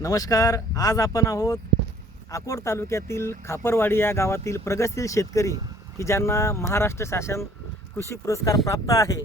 नमस्कार आज आपण आहोत अकोट तालुक्यातील खापरवाडी या गावातील प्रगतशील शेतकरी की ज्यांना महाराष्ट्र शासन कृषी पुरस्कार प्राप्त आहे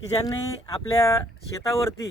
की ज्यांनी आपल्या शेतावरती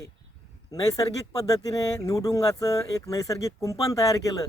नैसर्गिक पद्धतीने निवडुंगाचं एक नैसर्गिक कुंपण तयार केलं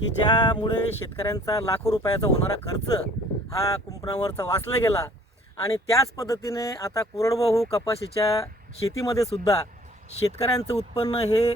की ज्यामुळे शेतकऱ्यांचा लाखो रुपयाचा होणारा खर्च हा कुंपणावरचा वाचला गेला. आणि त्याच पद्धतीने आता कोरडवाहू कपाशीच्या शेतीमध्ये सुद्धा शेतकऱ्यांचं उत्पन्न हे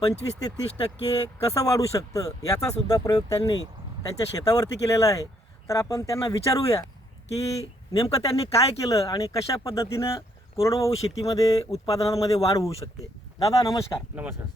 पंचवीस ते तीस टक्के कसं वाढू शकतं याचा सुद्धा प्रयोग त्यांनी त्यांच्या शेतावरती केलेला आहे. तर आपण त्यांना विचारूया की नेमकं त्यांनी काय केलं आणि कशा पद्धतीनं कोरडवाहू शेतीमध्ये उत्पादनामध्ये वाढ होऊ शकते. दादा नमस्कार. नमस्कार.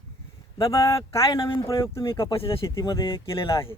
दादा काय नवीन प्रयोग तुम्ही कपाशीच्या शेतीमध्ये केलेला आहे?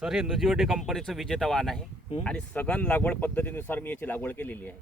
सर हे नुजिवडे कंपनीचं विजेता वाहन आहे? आणि सघन लागवड पद्धतीनुसार मी याची लागवड केलेली आहे.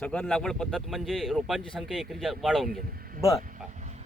सघन लागवड पद्धत म्हणजे रोपांची संख्या एकरी जा- वाढवून घेणे. बर.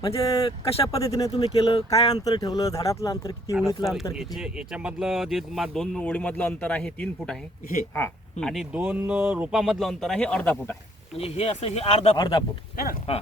म्हणजे कशा पद्धतीने तुम्ही केलं? काय अंतर ठेवलं? झाडातलं अंतर किती? सर, अंतर किती? याचे- याच्यामधलं जे मा- दोन ओळीमधलं अंतर आहे तीन फूट आहे. हे. हा. आणि दोन रोपामधलं अंतर आहे अर्धा फूट आहे. म्हणजे हे असं हे अर्धा फूट. अर्धा फूट. आहे ना? हा.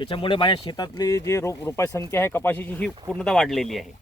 याच्यामुळे माझ्या शेतातली जी रोप रोपाची संख्या आहे कपाशीची ही पूर्णतः वाढलेली आहे.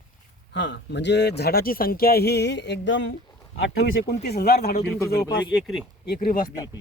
हा. म्हणजे झाडाची संख्या ही एकदम अठ्ठावीस एकोणतीस हजार झाडं तुमची बिलकुल. जवळपास बिलकुल एकरी. एकरी बसतात. बिलकुल.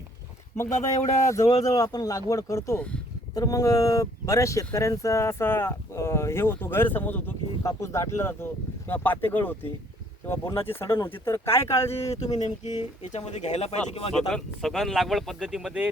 मग दादा एवढ्या जवळजवळ आपण लागवड करतो. तर मग बऱ्याच शेतकऱ्यांचा असा हे होतो गैरसमज होतो की कापूस दाटला जातो किंवा पातेगळ होती किंवा बोंडाची सडण होती. तर काय काळजी तुम्ही नेमकी याच्यामध्ये घ्यायला पाहिजे किंवा घेता? सघन सघन लागवड पद्धतीमध्ये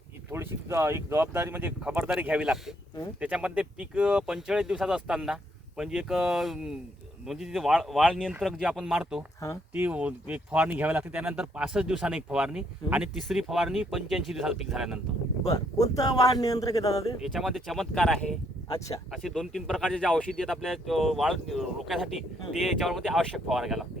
थोडीशी ज- एक जबाबदारी म्हणजे खबरदारी घ्यावी लागते. हं? त्याच्यामध्ये पीक पंचेचाळीस दिवसाचं असताना म्हणजे एक अं, म्हणजे जे वाळ वाळ नियंत्रक जे आपण मारतो हा. ती एक फवारणी घ्यावी लागते. त्यानंतर पासष्ट दिवसाने एक फवारणी हं. आणि तिसरी फवारणी पंच्याऐंशी दिवसाचं पीक झाल्यानंतर. बर. कोणतं वाढ नियंत्रक आहे दादा ते? याच्यामध्ये चमत्कार आहे. अच्छा. असे दोन तीन प्रकारचे जे औषधी आहेत आपल्या अं, वाळ रोखण्यासाठी हं. ते याच्यावर मध्ये आवश्यक फवारा घ्यावं लागते.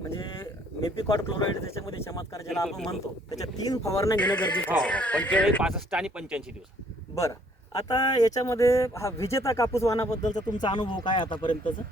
म्हणजे मेपिकॉट क्लोराईड त्याच्यामध्ये चमत्कार ज्याला आपण म्हणतो त्याच्या तीन फवारण्या घेणं गरजेचं हो आहे. पंचेचाळीस पासष्ट आणि पंच्याऐंशी दिवस. बरं. आता याच्यामध्ये हा विजेता कापूस वाणाबद्दलचा तुमचा अनुभव काय आतापर्यंतचा?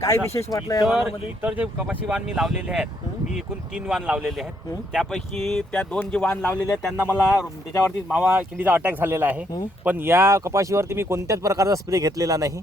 काय विशेष वाटलं या इतर वाणामध्ये इतर जे कपाशी वाण मी लावलेले आहेत हं. मी एकूण तीन वाण लावलेले आहेत. हं? त्यापैकी त्या दोन जे वाण लावलेले आहेत त्यांना मला त्याच्यावरती मावा किडीचा अटॅक झालेला आहे. हं? पण या कपाशीवरती मी कोणत्याच प्रकारचा स्प्रे घेतलेला नाही.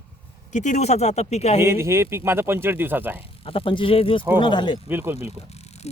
किती दिवसाचं आता पीक हे आहे? हे पीक माझं पंचेचाळीस दिवसाचं आहे. आता पंचेचाळीस दिवस हो, पूर्ण हो, झाले? बिलकुल बिलकुल.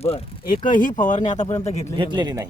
बर. एकही फवारणी आतापर्यंत घेतली घेतलेली नाही.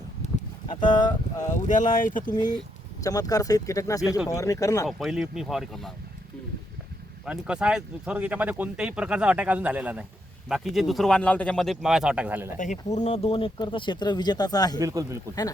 आता अं, उद्याला इथं तुम्ही चमत्कार सहित कीटकनाशकाची बिलकुल, फवारणी बिलकुल. करणार. हो, पहिली मी फवारणी करणार. आणि कसं आहे सर याच्यामध्ये कोणत्याही प्रकारचा अटॅक अजून झालेला नाही. बाकी जे दुसरं वाण लावलं त्याच्यामध्ये माव्याचा अटॅक झालेला आता आहे. हे पूर्ण दोन एकरचं क्षेत्र विजेताचं आहे. बिलकुल बिलकुल. है ना?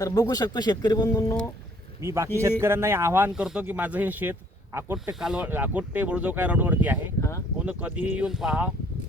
तर बघू शकतो शेतकरी बंधूंनो मी बाकी की- शेतकऱ्यांना हे आवाहन करतो की माझं हे शेत अकोट ते कालव अकोट ते बडजोकाय रोडवरती आहे. हा. कोण कधीही येऊन पहा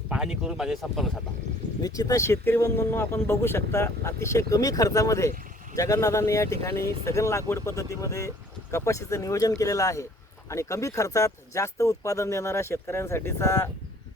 पाहणी करून माझे संपर्क साधा. निश्चितच शेतकरी बंधूंनो आपण बघू शकता अतिशय कमी खर्चामध्ये जगन्नाथांनी या ठिकाणी सघन लागवड पद्धतीमध्ये कपाशीचं नियोजन केलेलं आहे. आणि कमी खर्चात जास्त उत्पादन देणाऱ्या शेतकऱ्यांसाठीचा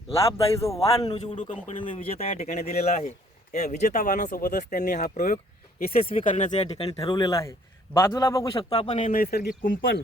लाभदायी जो वाण नुजउडू कंपनीने विजेता या ठिकाणी दिलेला आहे या विजेता वाणासोबतच त्यांनी हा प्रयोग यशस्वी करण्याचं या ठिकाणी ठरवलेला आहे. बाजूला बघू शकतो आपण हे नैसर्गिक कुंपण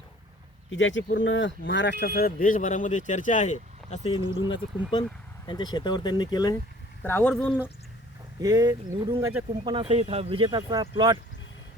की ज्याची पूर्ण महाराष्ट्रासह देशभरामध्ये चर्चा आहे असं हे निवडुंगाचं कुंपण त्यांच्या शेतावर त्यांनी केलं आहे. तर आवर्जून हे निवडुंगाच्या कुंपणासहित हा विजेताचा प्लॉट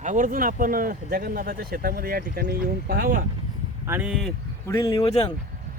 आवर्जून आपण जगन्नाथाच्या शेतामध्ये या ठिकाणी येऊन पाहावा. आणि पुढील नियोजन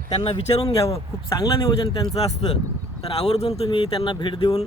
त्यांना विचारून घ्यावं. खूप चांगलं नियोजन त्यांचं असतं. तर आवर्जून तुम्ही त्यांना भेट देऊन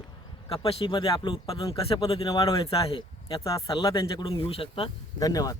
कपाशीमध्ये आपलं उत्पादन कशा पद्धतीने वाढवायचं आहे याचा सल्ला त्यांच्याकडून घेऊ शकता. धन्यवाद.